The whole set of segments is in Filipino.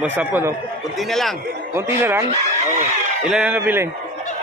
Boss Sapon, oh. Kunti na lang. Kunti na lang. Oo. Ilan na nabili?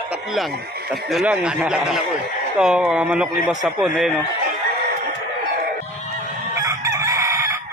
Tatlo lang. Tatlo lang. Ano lang dala ko eh. Ito, mga manok ni Boss Sapon, eh, no?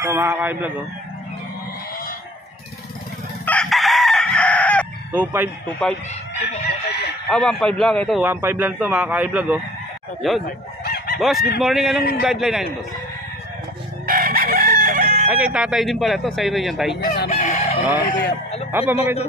Ito, mga ka-vlog, oh. 2.5, 2.5. Ah, 1.5 lang. Ito, 1.5 lang to mga ka-vlog, oh. Yun. Boss, good morning. Anong guideline natin, boss? Ay, kay tatay din pala to. Sa'yo rin yan, tay. Ah, ah pamakit to.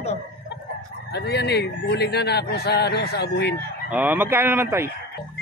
Ano yan eh, buling na na ako sa ano sa abuhin. Ah, magkano naman, tay?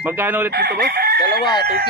Magkano ulit dito, boss? Dalawa, 2K.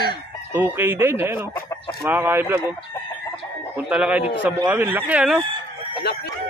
2K din, eh, no? Mga ka-vlog, oh. Punta lang kayo dito sa Bukawin. Laki, ano? Laki.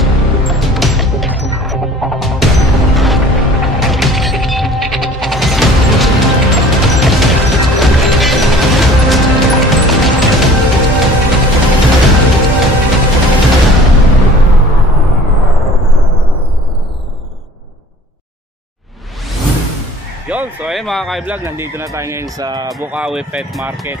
Mga ka-vlog, nandito na tayo ngayon sa Bukawi Pet Market.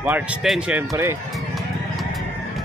March 10, syempre.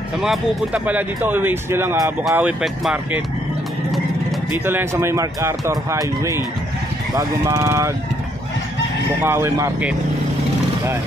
Sa mga pupunta pala dito, i-waste nyo lang ah, Bukawi Pet Market. Dito lang sa may MacArthur Highway. Bago mag Bukawi Market. Yan.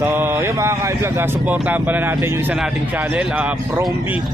So, yun mga ka-vlog, ah, supportahan pala natin yung isa nating channel, uh, Prombi.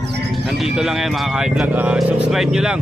Nandito lang yan mga ka-vlog. Ah, subscribe nyo lang.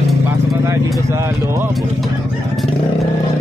Ka-vlog, pasok na tayo dito sa loob.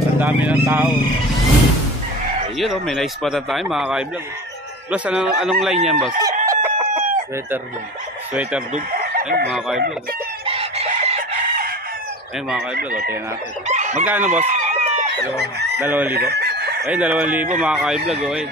Ang dami ng tao. Ayun oh, may nice spot na tayo mga ka-vlog. Boss, anong, anong line yan boss? Sweater mo. Sweater dog. Ayun mga ka-vlog. Ayun mga ka-vlog, o tingnan natin. Magkano boss? Dalawang libo. Ayun, dalawang libo mga ka-vlog. Oh, ayun.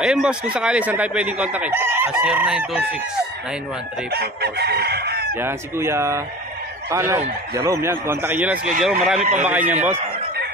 Ayun boss, kung sakali, saan tayo pwedeng kontakin? Ah, 0926-913-440. Yan, si Kuya. Paano? Jerome. Yan. Kontakin nyo lang si Kuya Jerome. Marami pang bakain niyan, boss.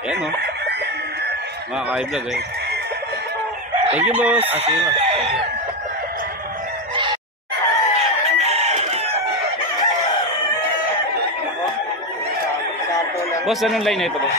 Yan, no. Mga ka-vlog, eh. Thank you, boss. Ah, sige. Boss, anong line na ito, boss?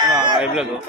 Mga ka-vlog, oh.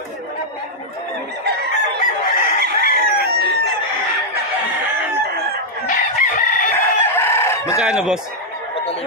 Magkano, boss? 4,000,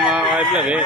mga ka-vlog, eh.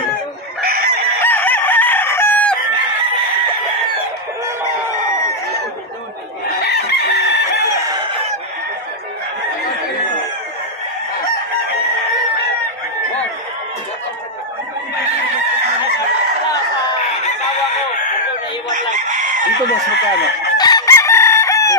Dito, boss, magkano?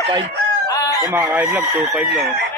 2,500. Yung mga ka-vlog, 2,500 lang, oh.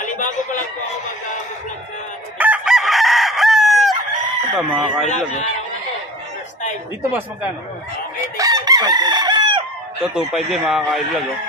Alibago pa lang po ako mag-vlog sa Ito, mga ka-vlog, oh. first time. Dito, boss, magkano? Okay, thank you. Ito, 2.5 din, mga ka-vlog, oh.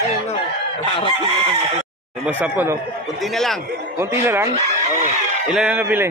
Ayun na. Nakarating na lang. Yung boss po, no? Kunti na lang. Kunti na lang. Oo. Ilan na nabili?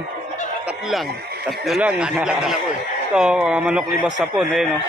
Tatlo lang. Tatlo lang. Ano lang dala ko eh. Ito, mga manok ni Boss Sapon, ayun, no?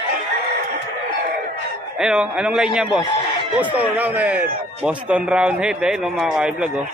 Ayun, oh. Anong line niya, boss? Boston Roundhead. Boston Roundhead, ayun, no? Mga ka-vlog, oh.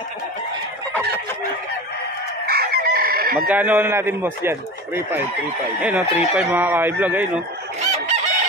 Magkano na natin, boss, yan? 3.5, 3.5. Ayun, no? 3.5, mga ka-vlog, ayun, no?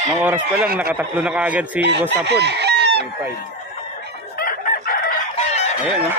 Mga oras pa lang, nakatatlo na kaagad si Boss Sapon. 3.5. Ayun, no?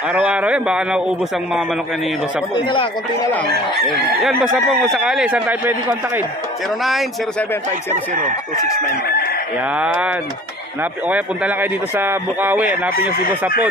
Araw-araw yan, baka nauubos ang mga manok ni Boss Sapon. Kunti na lang, kunti na lang. Ayun. Yan, Boss Sapon, kung sakali, saan tayo pwedeng kontakin? 0907-500-2691. Yan. Hanapin, o kaya punta lang kayo dito sa Bukawi. Hanapin nyo si Boss Sapon.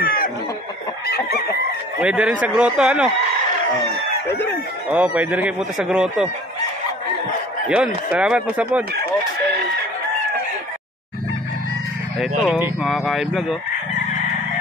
Pwede rin sa grotto, ano? Oh. Pwede rin. Oo, oh, pwede rin kayo punta sa grotto. Yun, salamat Boss Sapon. Okay. Ito, oh, mga ka-vlog, oh.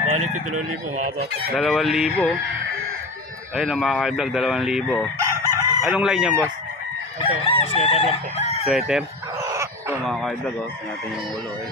Po, mahaba po. Dalawang libo. oh. Ayun, ang mga ka-vlog, dalawang libo. oh. Anong line yan, boss? Ito, sweater lang po. Sweater? Ito, mga ka-vlog, oh. Tingnan natin yung ulo, eh.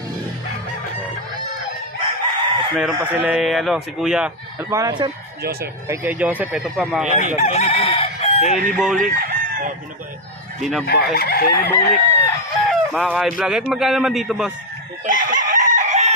Tapos meron pa sila eh, ano, si Kuya. Ano pangalan sir? Joseph. Kay kay Joseph, ito pa mga Ayan eh, kaibigan. Tony Pulit. Kenny Bowlick. Oh, binabae. Dinaba eh. Kenny Bowlick. Mga ka-vlog. At magkano naman dito boss?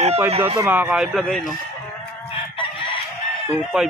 2.5 daw to mga ka-vlog eh no. 2.5.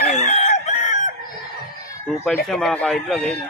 Ayun no. 2.5 siya mga ka-vlog eh no.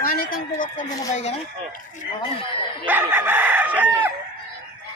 Manit ang buwak sa binabay ka na? Okay.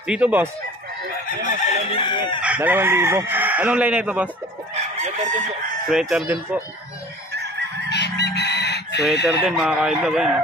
Dito boss. 2,000. Anong line ito boss? Sweater din po. Sweater din mga ka-vlog eh.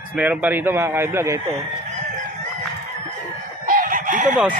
Tapos Meron pa rito mga ka-vlog ito. oh. Dito boss.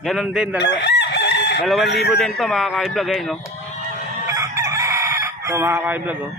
Ganon din dalawa. Dalawang libo din to mga ka-vlog eh no. Ito mga ka-vlog oh.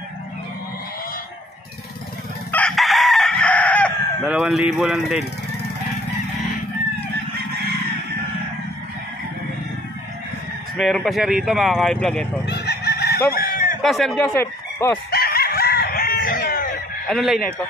Dalawang libo lang din. Meron pa siya rito mga ka-vlog ito. Ito, ito Sir Joseph, boss. Anong line na ito?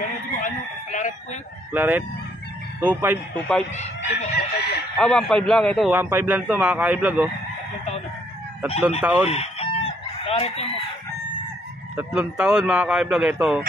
Ganun mo, ano, klaret po yan? Claret? 2.5, 2.5. Ito po, 1.5 lang. Ah, 1.5 lang. Ito, 1.5 lang to mga ka-vlog oh. Tatlong taon. Tatlong taon. Mo. Tatlong taon mga ka-vlog ito. oh.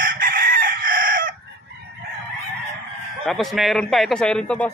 Tapos meron pa. Ito, sa'yo rin to boss.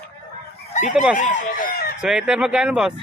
Dito boss. Sweater, magkano boss?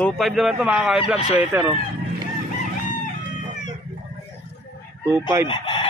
2.5 naman to mga ka-vlog. Sweater oh. 2.5.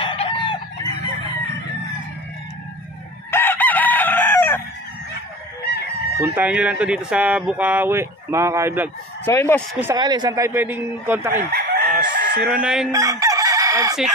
Puntahan nyo lang to dito sa Bukawi, mga ka-vlog. So ayun boss, kung sakali, saan tayo pwedeng kontakin? Ah, 0956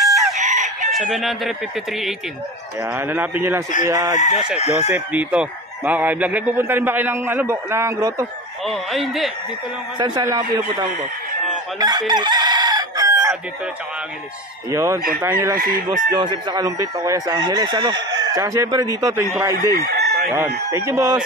753 Yan, hanapin nyo lang si Kuya Joseph. Joseph dito. Mga ka-vlog, nagpupunta rin ba kayo ng, ano, bo- ng grotto? Oh, ay hindi. Dito lang kami. Saan saan lang ang pinupunta mo boss? Ah, Kalumpit. Tsaka dito, tsaka Angeles. Yun, puntahan nyo lang si Boss Joseph sa Kalumpit o kaya sa Angeles, ano? Tsaka syempre dito, tuwing Friday. Friday. Yan. Thank you, boss.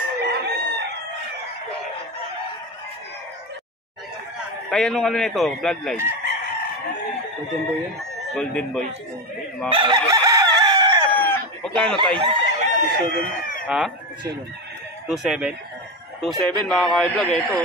Tayo anong ano nito, bloodline? Golden boy yan. Golden boy. Ayun, mga kaibigan. Magkano tayo? 27. Ha? 27. 27 mga ka-vlog eh, ito.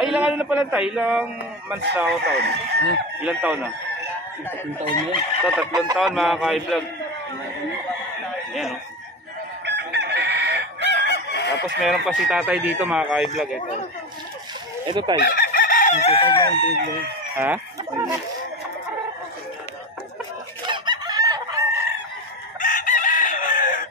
Ay, ilang ano na pala tayo? Ilang months na ako taon? Ilang taon na? Tatlong taon na. Ito, tatlong taon mga ka-vlog. Yan oh. Tapos meron pa si tatay dito mga ka-vlog. Ito. Ito tay. Ha?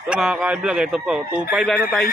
Ito mga ka-vlog. Ito po. 2.5 ano tay?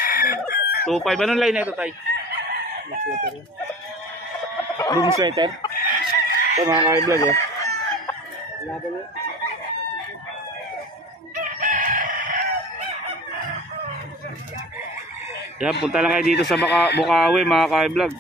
2.5. Anong line ito tay? Boom sweater. Ito mga ka-vlog oh. Yan, punta lang kayo dito sa Baka, Bukawi mga ka-vlog.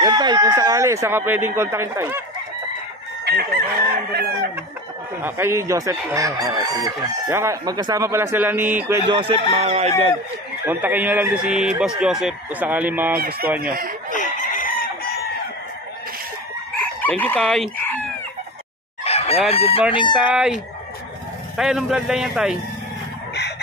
Yan tay, kung sakali, saan ka pwedeng kontakin tay? Ah, kay Joseph. Ah, sige. Yan, ka- magkasama pala sila ni Kuya Joseph mga ka-vlog. Kontakin nyo lang din si Boss Joseph kung sakali magustuhan nyo. Thank you, Tay. Yan, good morning, Tay. Tay, anong bloodline yan, Tay?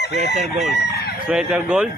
Sweater gold. Sweater Gold.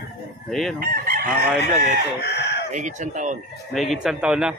Ayun, oh. Mga ka-vlog, ito. oh. Higit siyang taon. May isang taon na.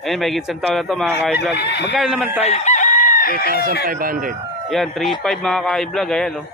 Ayun, may isang taon na to mga ka-vlog. Magkano naman, Tay? 3,500. Yan, 3.5 mga ka-vlog. Ayan, oh.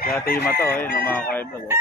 Dati yung mata, oh. Ayun, oh, mga ka-vlog, oh.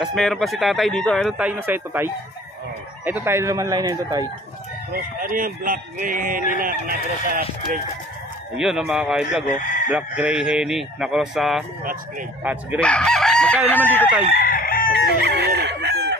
Tapos meron pa si tatay dito. Ano tayo na sa ito, Tay? Oh. Ito tayo naman line na ito, Tay. Cross, ano yan? Black gray nila nakro sa Hats gray. Ayun, oh, mga ka-vlog, oh. Black Gray Henny. Nakross sa Hats gray. Hats Gray. Magkano naman dito, Tay?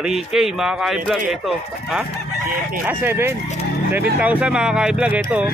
3K, mga ka-vlog. Ito. Ha? Ah, 7. 7,000 mga ka-vlog. Ito.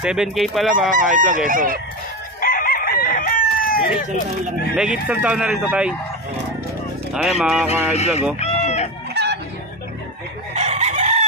7K pala mga ka-vlog. Ito. May isang taon na rin to, Tay. Ay, mga ka-vlog, oh.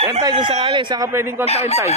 Yan, Tay. Kung sakali, saan ka pwedeng kontakin, Tay?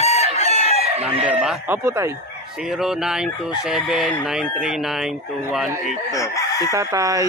Number ba? Opo, Tay. 0927-939-2184. Si Tatay.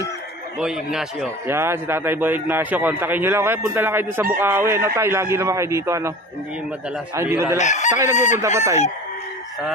Boy Ignacio. Yan, si Tatay Boy Ignacio. Kontakin nyo lang. Kaya punta lang kayo dito sa Bukawi. Ano, Tay? Lagi naman kayo dito, ano? Hindi madalas. Ay, hindi bira. madala. Saan kayo nagpupunta pa, Tay? Sa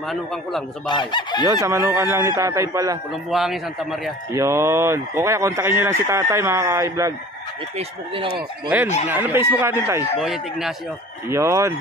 manukan ko lang, sa bahay. Yun, sa manukan lang ni Tatay pala. Pulong Buhangin, Santa Maria. Yun. O kaya kontakin nyo lang si Tatay, mga ka-vlog. May Facebook din ako. Boy Ayun, Ignacio. ano Facebook natin, Tay? Boyet Ignacio. Yun.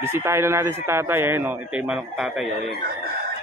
Bisitahin lang natin si Tatay. Ayun, oh. Ito yung manok Tatay. Oh, yun.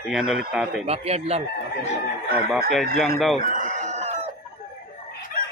Tingnan ulit natin. Backyard lang. Backyard lang. Oh, backyard lang daw.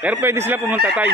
Pero pwede sila pumunta, Tay.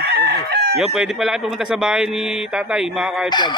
Yo, pwede pala kayo pumunta sa bahay ni Tatay, mga ka-vlog.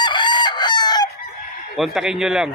Kontakin nyo lang.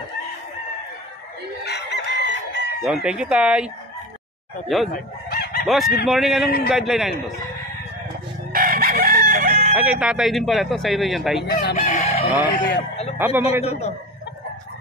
Yun, thank you, Tay. Yun. Boss, good morning. Anong guideline natin, boss? Ay, kay Tatay din pala to. Sa'yo rin yan, Tay. Ah. Ah, pamakit to.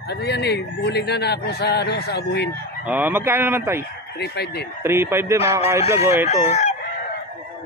Ano yan eh, bulig na na ako sa ano sa abuhin. Ah, magkano naman, Tay? 3.5 din. 3.5 din, mga ka-vlog. Oh, ito. oh.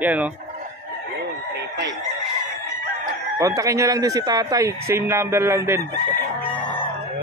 Yan, oh. Yun, 3.5. Kontakin nyo lang din si tatay. Same number lang din.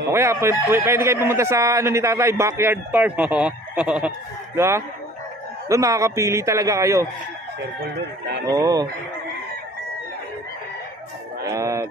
O kaya, pwede, kayo pumunta sa ano ni tatay, backyard farm. diba? Doon makakapili talaga kayo. Circle doon. Oo. Yan.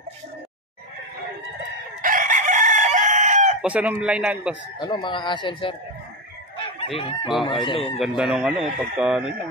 Boss, anong line na boss? Ano, mga asel, sir? Eh, mga kailo, ganda nung ano, pagka ano niya.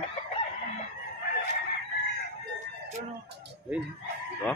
Ayun, diba?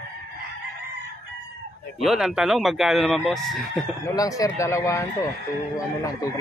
Yun, ang tanong, magkano naman boss? Ano lang, sir, dalawahan to. To, ano lang, 2K.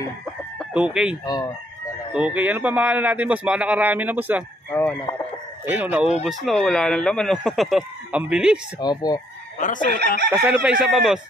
2K. Oo, dalawa. 2K. Ano pa mga ano natin boss? Mga nakarami na boss ah. Oo, nakaraan. Ayun, oh, naubos na. oh. Wala nang laman. Oh. ang bilis. Opo. Para suta. Tapos ano pa isa pa boss?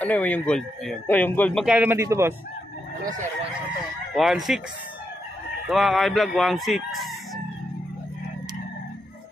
Ano yung yung gold? Ayun. Oh, yung gold. Magkano naman dito boss? Ano, sir? Once ito. 1.6. Ito mga ka-vlog, 1.6.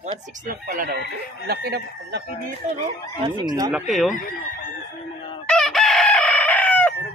1.6 lang pala daw. Laki na, laki dito, no? Hmm, laki oh.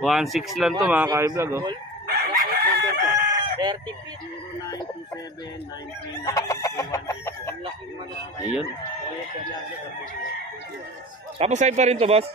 1.6 lang to mga ka-vlog oh. 30 feet. 0927-939-2184. Ang laki naman na. Ayun. Tapos sa'yo pa rin to boss?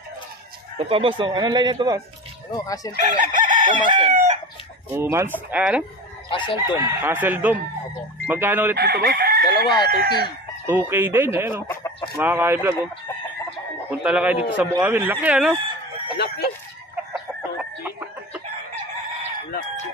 Ito pa boss, oh. anong line na to boss? Ano, asel po yan. Dome asel. 2 months? Ah, ano? Asel dome. Hasseldom. Opo. Magkano ulit dito boss? Dalawa, 2K. 2K din, eh, no? Mga ka-vlog, oh. Punta lang kayo dito sa Bukawin. Laki, ano? Laki. Laki.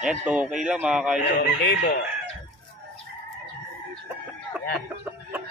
Yan, 2K lang, mga ka-vlog. Libo. Yan.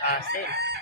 Asin.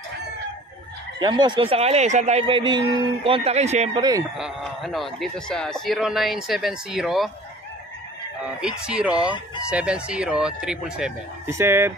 Yan, boss, kung sakali, saan tayo pwedeng kontakin, syempre. Ah, ano, dito sa 0970 ah, 80 70 777. Si Sir...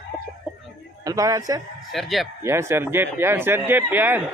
Ano pa natin, Sir? Sir Jeff. Yan, Sir Jeff. Yan, Sir Jeff, yan.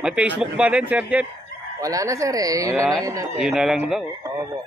May Facebook ba din, Sir Jeff? Wala na, sir, eh. Yun na Wala. lang yun. Yun na lang daw. oh. Opo.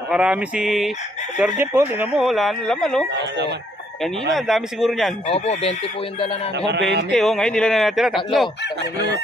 Nakarami si Sir Jeff, oh. Tingnan mo, wala na laman, oh. Opo. Kanina, ang dami siguro niyan. Opo, 20 po yung dala namin. Ako, 20, oh. Ngayon, ilan na natira? Tatlo.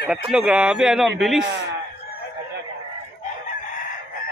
Tatlo. Grabe, ano, ang bilis.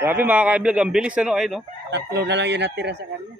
Grabe, mga ka-vlog, ang bilis, ano, ay, no? Tatlo na lang yung natira sa kanya.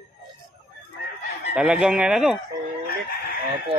Talagang, ano, Sulit. Opo.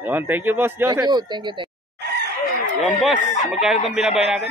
Yun, thank you, boss Thank Joseph. you, thank you, thank you. Yun, boss, magkano itong binabay natin?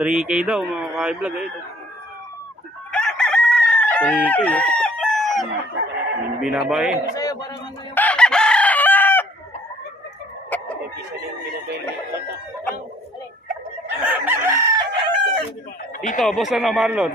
3K daw, mga ka-vlog, eh. 3K, eh. Hmm. Yung binabay. Sa'yo, parang ano yung... Dito, boss, ano, Marlon?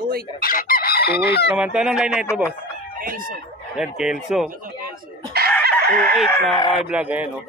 Wait. 2.8 naman to. Anong line na ito, boss? Kelso. Yan, Kelso. 2.8 mga ka-vlog, ayan, oh.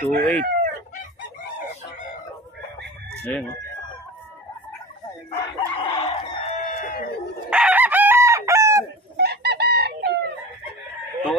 2.8. Ayan, oh.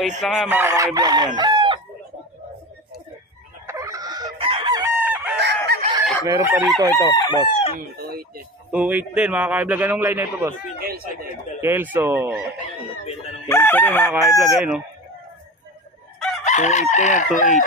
Two eight na nga mga ka-vlog yan. Meron pa dito ito, boss. Hmm, wait din. 2.8 din mga ka-vlog. Anong line na ito, boss? Kelso. Kelso. Din mga ka-vlog. Ayun, no? 2.8 din yan, 2.8.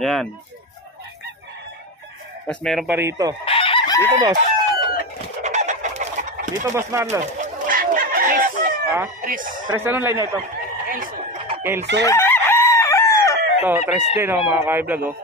Yan. Tapos meron pa rito. Dito, boss. Dito, boss Marlon. Ha? Tris. Tres anong line na ito? Elso. Kelso. Ito, tres din oh, mga ka-vlog oh.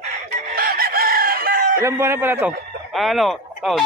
Ilan buwan na pala to? Ah, Ano, taon?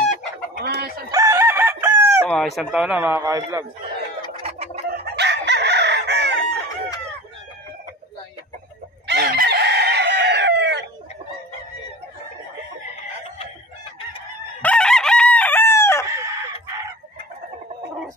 Mga isang Ito, mga isang taon na mga ka-vlog.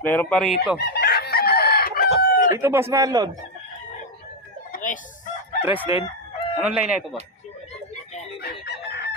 Meron pa rito. Dito, Boss Marlon. Tres. Tres din? Anong line na ito ba?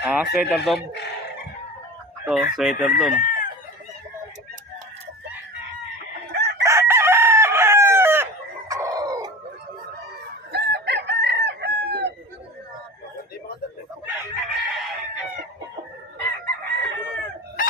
Ah, sweater dog. Ito, sweater dog.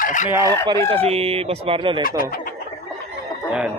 Tapos may hawak pa rito si Boss Marlon. Ito. Yan.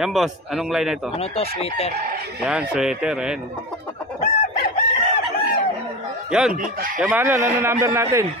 Yan boss, anong line na ito? Ano to, sweater? Yan, sweater. Yan, yan Marlon, ano number natin?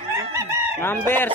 Number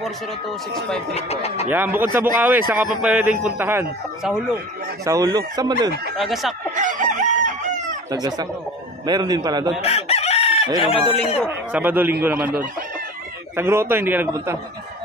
0912-402-6532. Yan, bukod sa Bukawi, saan ka pa pwedeng puntahan? Sa hulo. Sa Ulo, saan ba? Tagasak. Tagasak. Meron din pala doon. Ayun, Sabado linggo. Sabado linggo naman doon. Sa Grotto, hindi ka nagpunta.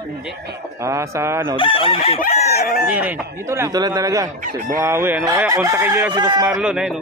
Hindi. Ah, sa ano, dito sa Kalungkit. Hindi rin. Dito lang. Dito lang talaga. Si Bukawi, ano kaya, kontakin nyo lang si Boss Marlon, eh, no?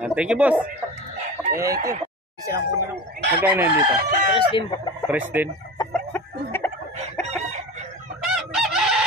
Yan, thank you, boss. Ito. Silang pumanong. Magkano yan dito? Tres din po. Press din.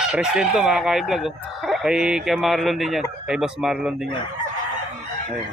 Press din to mga ka-vlog oh. Kay, kay Marlon din yan. Kay Boss Marlon din yan. Ayun.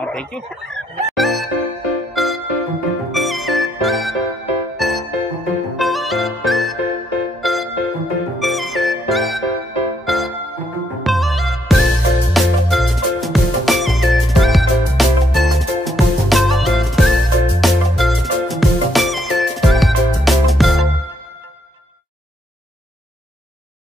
Ah, thank you.